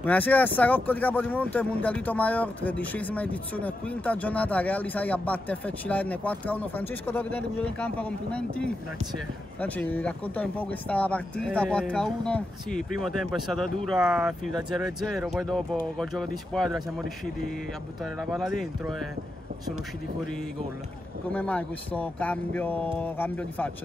Buonasera a Sarocco di Capodimonte, Mondialito Maior, tredicesima edizione e quinta giornata, Real Isaia batte FC Line 4-1, Francesco Torinelli, migliore in campo, complimenti. Grazie. Franci, raccontami un po' questa partita, Eh, 4-1. Sì, il primo tempo è stata dura, è finita 0-0, poi dopo col gioco di squadra siamo riusciti a buttare la palla dentro e sono usciti fuori i gol. Come mai questo cambio, cambio di faccia,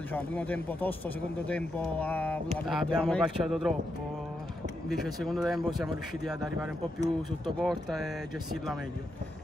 diciamo, primo tempo tosto, secondo tempo a, a- Abbiamo calciato troppo, invece il secondo tempo siamo riusciti ad arrivare un po' più sotto porta e gestirla meglio.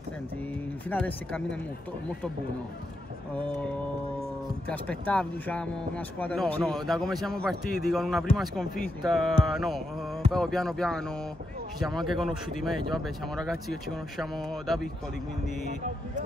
Senti, fino adesso il cammino è molto, molto buono. Oh, ti aspettavi, diciamo, una squadra No, così? no, da come siamo partiti con una prima sconfitta, no, eh, però piano piano ci siamo anche conosciuti meglio, vabbè siamo ragazzi che ci conosciamo da piccoli, quindi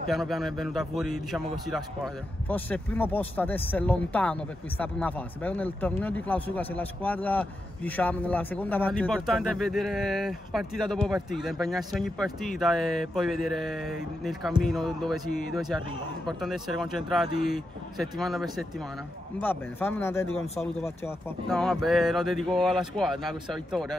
piano piano è venuta fuori diciamo così la squadra. Forse il primo posto adesso è lontano per questa prima fase, però nel torneo di clausura se la squadra, diciamo, nella seconda parte l'importante è torneo- vedere partita dopo partita, impegnarsi ogni partita e poi vedere nel cammino dove si, dove si arriva. L'importante è essere concentrati settimana per settimana. Va bene, fammi una dedica, un saluto particolare qua. No, vabbè, lo dedico alla squadra questa vittoria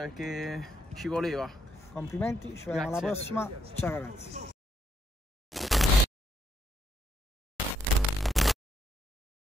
perché ci voleva. Complimenti, ci vediamo alla prossima. Ciao ragazzi.